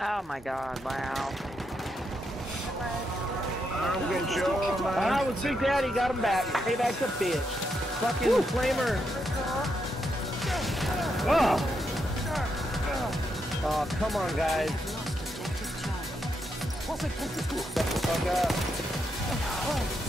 Oh my god, wow. I'm getting shot. Ah, with Big Daddy got him back. Payback's a bitch. Fucking flamer. Oh. Oh, come on, guys. Shut the fuck up.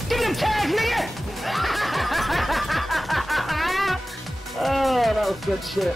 Give him tags, nigga! oh, that was good shit.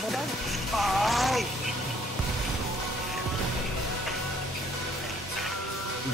He's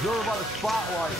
over by the spotlight.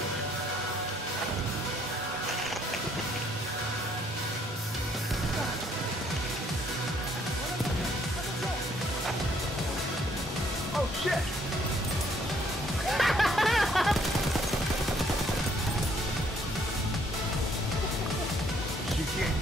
Oh shit! she can't.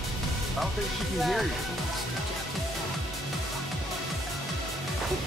I don't think she can hear you. Hey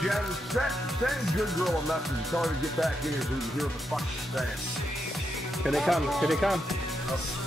Jen, send, send Good Girl a message. Tell her to get back in here so we can hear what the fuck she's saying. Here they come. Here they come. Oh.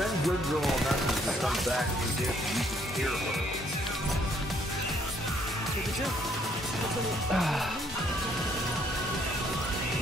To come back and get you hear her.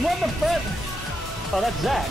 What the fuck? Oh, that's Zach.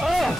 Oh!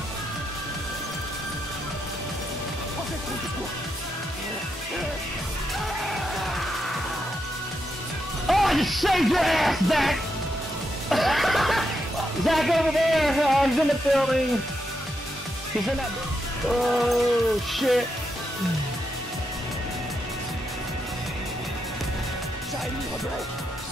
Oh, I just saved your ass, Zach! Zach over there! Oh, he's in the building! He's in that... Oh, shit!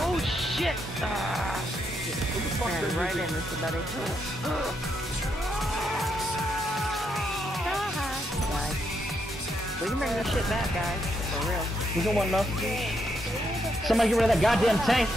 Oh shit! Ah. Ran right into somebody. Nice. We can bring this shit back, guys. For real. He's in one enough. Somebody get rid of that goddamn tank!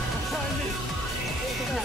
I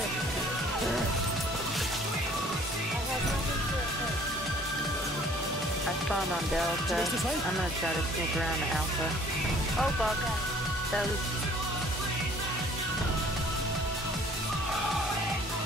spawned on Delta. I'm gonna try to sneak around to Alpha. Oh fuck. Those.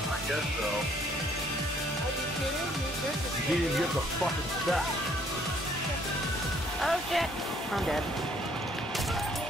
I guess so. Are you kidding? He didn't get the fucking set. Oh shit! I'm dead.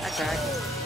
I tried.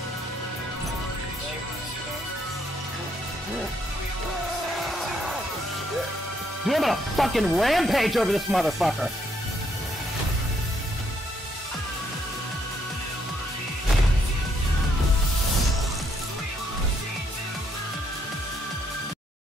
You're gonna fucking rampage over this motherfucker!